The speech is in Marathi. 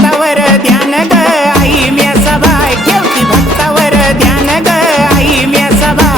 भक्तावर ध्यान ग आई म्या सभा घेवती भक्तावर ध्यान ग आई म्या सभा